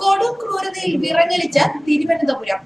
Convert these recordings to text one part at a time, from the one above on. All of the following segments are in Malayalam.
കൊടും ക്രൂരതയിൽ വിറങ്ങലിച്ച തിരുവനന്തപുരം.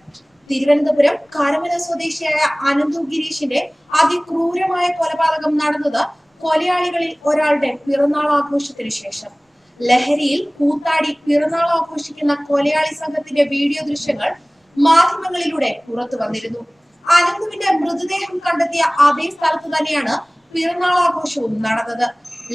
തിരുവനന്തപുരം കാരമന സ്വദേശിയായ അനന്തു ഗിരീഷിന്റെ അതിക്രൂരമായ കൊലപാതകം നടന്നത് കൊലയാളികളിൽ ഒരാളുടെ പിറന്നാൾ ആഘോഷത്തിന് ശേഷം. ലഹരിയിൽ കൂത്താടി പിറന്നാൾ ആഘോഷിക്കുന്ന കൊലയാളി സംഘത്തിന്റെ വീഡിയോ ദൃശ്യങ്ങൾ മാധ്യമങ്ങളിലൂടെ പുറത്തു വന്നിരുന്നു. അനന്തുവിന്റെ മൃതദേഹം കണ്ടെത്തിയ അതേ സ്ഥലത്ത് തന്നെയാണ് പിറന്നാൾ ആഘോഷവും നടന്നത്.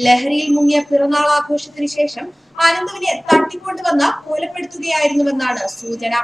ലഹരിയിൽ മുങ്ങിയ പിറന്നാൾ ആഘോഷത്തിന് ശേഷം അനന്തുവിനെ തട്ടിക്കൊണ്ടുവന്ന് കൊലപ്പെടുത്തുകയായിരുന്നുവെന്നാണ് സൂചന.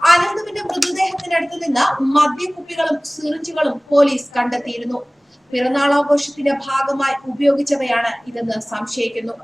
അനന്തുവിന്റെ മൃതദേഹത്തിനടുത്ത് നിന്ന് മദ്യക്കുപ്പികളും സിറിഞ്ചുകളും പോലീസ് കണ്ടെത്തിയിരുന്നു. പിറന്നാൾ ആഘോഷത്തിന്റെ ഭാഗമായി ഉപയോഗിച്ചവയാണ് ഇതെന്ന് സംശയിക്കുന്നു.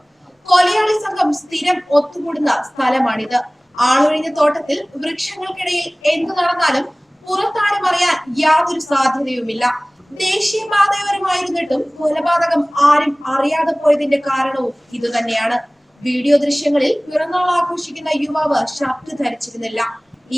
കൊലയാളി സംഘം സ്ഥിരം ഒത്തുകൂടുന്ന സ്ഥലമാണിത്. ആളൊഴിഞ്ഞ തോട്ടത്തിൽ വൃക്ഷങ്ങൾക്കിടയിൽ എന്തു നടന്നാലും പുറത്താരും അറിയാൻ യാതൊരു സാധ്യതയുമില്ല. ദേശീയപാതയോരമായിരുന്നിട്ടും കൊലപാതകം ആരും അറിയാതെ പോയതിന്റെ കാരണവും ഇതുതന്നെയാണ്. വീഡിയോ ദൃശ്യങ്ങളിൽ പിറന്നാൾ ആഘോഷിക്കുന്ന യുവാവ് ഷർട്ട് ധരിച്ചിരുന്നില്ല.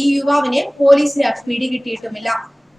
ഈ യുവാവിനെ പോലീസിന് പിടികിട്ടിയിട്ടുമില്ല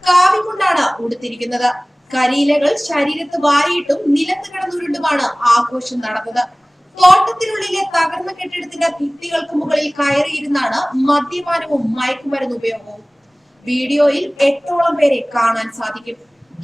കാവി കൊണ്ടാണ് ഉടുത്തിരിക്കുന്നത്. കരിയിലകൾ ശരീരത്ത് വാരിയിട്ടും നിലത്ത് കിടന്നുരുണ്ടുമാണ് ആഘോഷം നടന്നത്. തോട്ടത്തിനുള്ളിലെ തകർന്ന കെട്ടിടത്തിന്റെ ഭിത്തികൾക്ക് മുകളിൽ കയറിയിരുന്നാണ് മദ്യപാനവും മയക്കുമരുന്ന് ഉപയോഗവും. വീഡിയോയിൽ എട്ടോളം പേരെ കാണാൻ സാധിക്കും.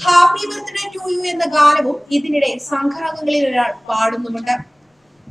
ഹാപ്പി ബർത്ത്ഡേ ടു യു എന്ന ഗാനവും ഇതിനിടെ സംഘാംഗങ്ങളിൽ ഒരാൾ പാടുന്നുമുണ്ട്.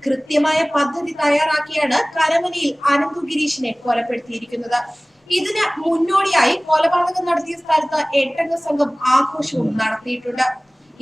കൃത്യമായ പദ്ധതി തയ്യാറാക്കിയാണ് കരമനയിൽ അനന്തു ഗിരീഷിനെ കൊലപ്പെടുത്തിയിരിക്കുന്നത്. ഇതിന് മുന്നോടിയായി കൊലപാതകം നടത്തിയ സ്ഥലത്ത് എട്ടംഗ സംഘം ആഘോഷവും നടത്തിയിട്ടുണ്ട്.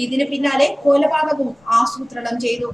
ഇതിന് പിന്നാലെ കൊലപാതകവും ആസൂത്രണം ചെയ്തു.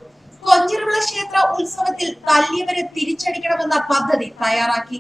കൊഞ്ചിറവിള ക്ഷേത്ര ഉത്സവത്തിൽ തല്ലിയവരെ തിരിച്ചടിക്കണമെന്ന പദ്ധതി തയ്യാറാക്കി.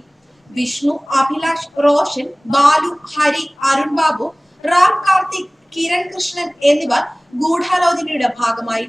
വിഷ്ണു അഭിലാഷ് റോഷൻ ബാലു ഹരി അരുൺ ബാബു റാം കാർത്തിക് കിരൺ കൃഷ്ണൻ എന്നിവർ ഗൂഢാലോചനയുടെ ഭാഗമായി.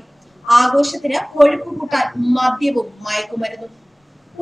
ആഘോഷത്തിന് കൊഴുപ്പ് കൂട്ടാൻ മദ്യവും മയക്കുമരുന്നും.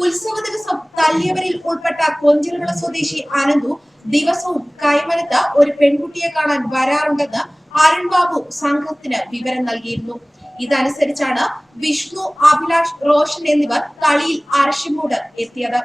ഉത്സവ ദിവസം തല്ലിയവരിൽ ഉൾപ്പെട്ട കൊഞ്ചിലുള്ള സ്വദേശി അനന്തു ദിവസവും കൈമനത്ത് ഒരു പെൺകുട്ടിയെ കാണാൻ വരാറുണ്ടെന്ന് അരുൺ ബാബു സംഘത്തിന് വിവരം നൽകിയിരുന്നു. ഇതനുസരിച്ചാണ് വിഷ്ണു അഭിലാഷ് റോഷൻ എന്നിവർ തളിയിൽ അരശിമൂട് എത്തിയത്.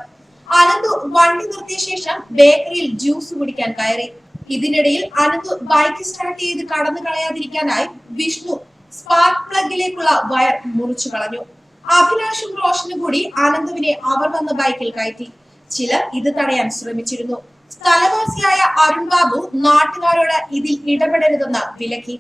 അനന്തു വണ്ടി നിർത്തിയ ശേഷം ബേക്കറിയിൽ ജ്യൂസ് കുടിക്കാൻ കയറി. ഇതിനിടയിൽ അനന്തു ബൈക്ക് സ്റ്റാർട്ട് ചെയ്ത് കടന്നു കളയാതിരിക്കാനായി വിഷ്ണു സ്പാർക്ക് പ്ലഗിലേക്കുള്ള വയർ മുറിച്ചു കളഞ്ഞു. അഭിലാഷും റോഷനും കൂടി ആനന്ദുവിനെ അവർ വന്ന ബൈക്കിൽ കയറ്റി. ചിലർ ഇത് തടയാൻ ശ്രമിച്ചിരുന്നു. സ്ഥലവാസിയായ അരുൺ ബാബു നാട്ടുകാരോട് ഇതിൽ ഇടപെടരുതെന്ന് വിലക്കി.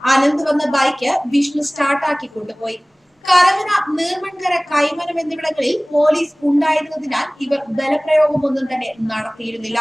അനന്ത് വന്ന ബൈക്ക് വിഷ്ണു സ്റ്റാർട്ടാക്കി കൊണ്ടുപോയി. കരവന നീർമൺകര കൈമനം എന്നിവിടങ്ങളിൽ പോലീസ് ഉണ്ടായിരുന്നതിനാൽ ഇവർ ബലപ്രയോഗമൊന്നും തന്നെ നടത്തിയിരുന്നില്ല.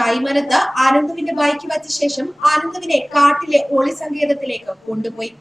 കൈമനത്ത് അനന്തുവിന്റെ ബൈക്ക് വച്ച ശേഷം അനന്തുവിനെ കാട്ടിലെ ഒളിസങ്കേതത്തിലേക്ക് കൊണ്ടുപോയി.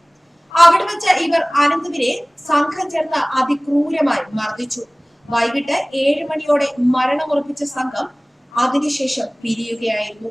അവിടെ വെച്ച് ഇവർ അനന്തുവിനെ സംഘം ചേർന്ന് അതിക്രൂരമായി മർദ്ദിച്ചു. വൈകിട്ട് ഏഴ് മണിയോടെ മരണമുറപ്പിച്ച സംഘം അതിനുശേഷം പിരിയുകയായിരുന്നു.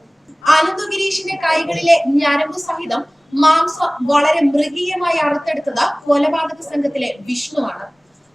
അനന്തു ഗിരീഷിന്റെ കൈകളിലെ ഞരമ്പ് സഹിതം മാംസം വളരെ മൃഗീയമായി അറുത്തെടുത്തത് കൊലപാതക സംഘത്തിലെ വിഷ്ണുവാണ്.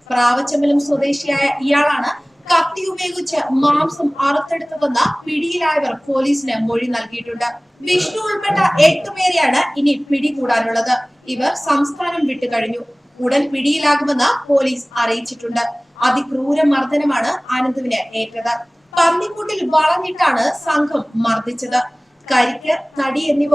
പ്രാവച്ചമ്പലം സ്വദേശിയായ ഇയാളാണ് കത്തി ഉപയോഗിച്ച് മാംസം അറുത്തെടുത്തതെന്ന് പിടിയിലായവർ പോലീസിന് മൊഴി നൽകിയിട്ടുണ്ട്. വിഷ്ണു ഉൾപ്പെട്ട എട്ടുപേരെയാണ് ഇനി പിടികൂടാനുള്ളത്. ഇവർ സംസ്ഥാനം വിട്ടുകഴിഞ്ഞു ഉടൻ പിടിയിലാകുമെന്ന് പോലീസ് അറിയിച്ചിട്ടുണ്ട്. അതിക്രൂര മർദ്ദനമാണ് ആനന്ദുവിന് ഏറ്റത്. പന്നിക്കൂട്ടിൽ വളഞ്ഞിട്ടാണ് സംഘം മർദ്ദിച്ചത്. കരിക്ക് തടി എന്നിവ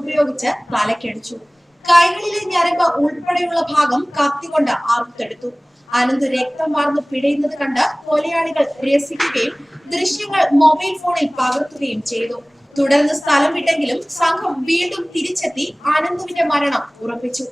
ഉപയോഗിച്ച് തലക്കടിച്ചു. കൈകളിലെ ഞരമ്പ് ഉൾപ്പെടെയുള്ള ഭാഗം കത്തികൊണ്ട് അറുത്തെടുത്തു. അനന്ത് രക്തം വാർന്ന് പിടയുന്നത് കണ്ട് കൊലയാളികൾ രസിക്കുകയും ദൃശ്യങ്ങൾ മൊബൈൽ ഫോണിൽ പകർത്തുകയും ചെയ്തു. തുടർന്ന് സ്ഥലം വിട്ടെങ്കിലും സംഘം വീണ്ടും തിരിച്ചെത്തി ആനന്ദുവിന്റെ മരണം ഉറപ്പിച്ചു.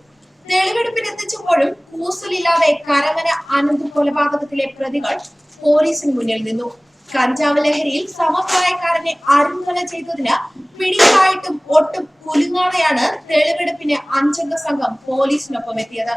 തെളിവെടുപ്പിന് എത്തിച്ചപ്പോഴും കൂസലില്ലാതെ കരമന അനന്ത് കൊലപാതകത്തിലെ പ്രതികൾ പോലീസിന് മുന്നിൽ നിന്നു. കഞ്ചാവ് ലഹരിയിൽ സമപ്രായക്കാരനെ അരുങ്ങല ചെയ്തതിന് പിടിയിലായിട്ടും ഒട്ടും കുലുങ്ങാതെയാണ് തെളിവെടുപ്പിന് അഞ്ചംഗ സംഘം പോലീസിനൊപ്പം എത്തിയത്.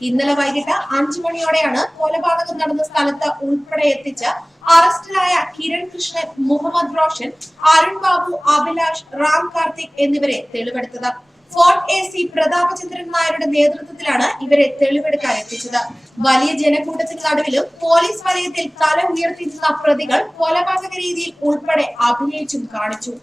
ഇന്നലെ വൈകിട്ട് അഞ്ചു മണിയോടെയാണ് കൊലപാതകം നടന്ന സ്ഥലത്ത് ഉൾപ്പെടെ എത്തിച്ച് അറസ്റ്റിലായ കിരൺ കൃഷ്ണൻ മുഹമ്മദ് റോഷൻ അരുൺ ബാബു അഭിലാഷ് റാം കാർത്തിക് എന്നിവരെ തെളിവെടുത്തത്. ഫോർട്ട് എ സി പ്രതാപചന്ദ്രൻ നായരുടെ നേതൃത്വത്തിലാണ് ഇവരെ തെളിവെടുക്കാൻ എത്തിച്ചത്. വലിയ ജനക്കൂട്ടത്തിന് നടുവിലും പോലീസ് വലയത്തിൽ തല ഉയർത്തി പ്രതികൾ കൊലപാതക രീതിയിൽ ഉൾപ്പെടെ അഭിനയിച്ചും കാണിച്ചു.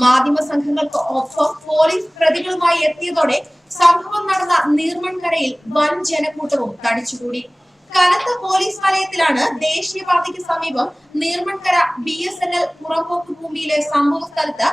മാധ്യമ സംഘങ്ങൾക്ക് ഒപ്പം പോലീസ് പ്രതികളുമായി എത്തിയതോടെ സംഭവം നടന്ന നീർമൺകരയിൽ വൻ ജനക്കൂട്ടവും തടിച്ചുകൂടി. കനത്ത പോലീസ് വലയത്തിലാണ് ദേശീയപാതയ്ക്ക് സമീപം Neermankara B S N L പുറമ്പോക്ക് ഭൂമിയിലെ സംഭവ സ്ഥലത്ത്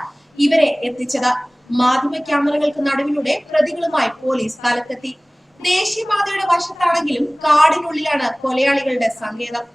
ഇവരെ എത്തിച്ചത്. മാധ്യമ ക്യാമറകൾക്ക് നടുവിലൂടെ പ്രതികളുമായി പോലീസ് സ്ഥലത്തെത്തി. ദേശീയപാതയുടെ വശത്താണെങ്കിലും കാടിനുള്ളിലാണ് കൊലയാളികളുടെ സങ്കേതം.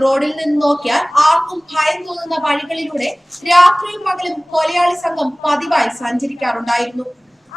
റോഡിൽ നിന്ന് നോക്കിയാൽ ആർക്കും ഭയം തോന്നുന്ന വഴികളിലൂടെ രാത്രിയും പകലും കൊലയാളി സംഘം പതിവായി സഞ്ചരിക്കാറുണ്ടായിരുന്നു.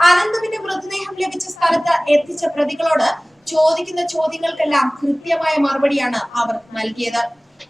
അനന്തുവിന്റെ മൃതദേഹം ലഭിച്ച സ്ഥലത്ത് എത്തിച്ച പ്രതികളോട് ചോദിക്കുന്ന ചോദ്യങ്ങൾക്കെല്ലാം കൃത്യമായ മറുപടിയാണ് അവർ നൽകിയത്.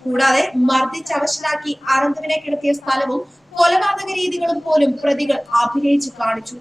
കൂടാതെ മർദ്ദിച്ച് അനന്തവിനെ അനന്തുവിനെ കിടത്തിയ സ്ഥലവും കൊലപാതക രീതികളും പോലും പ്രതികൾ അഭിനയിച്ചു കാണിച്ചു.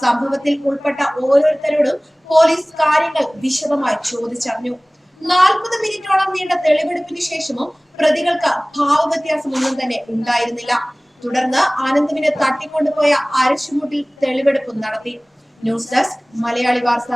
സംഭവത്തിൽ ഉൾപ്പെട്ട ഓരോരുത്തരോടും പോലീസ് കാര്യങ്ങൾ വിശദമായി ചോദിച്ചറിഞ്ഞു. നാൽപ്പത് മിനിറ്റോളം നീണ്ട തെളിവെടുപ്പിന് ശേഷവും പ്രതികൾക്ക് ഭാവവ്യത്യാസമൊന്നും തന്നെ ഉണ്ടായിരുന്നില്ല. തുടർന്ന് ആനന്ദവിനെ തട്ടിക്കൊണ്ടുപോയ അരച്ചുമുട്ടിൽ തെളിവെടുപ്പ് നടത്തി. ന്യൂസ് ഡെസ്ക് മലയാളി വാർത്ത.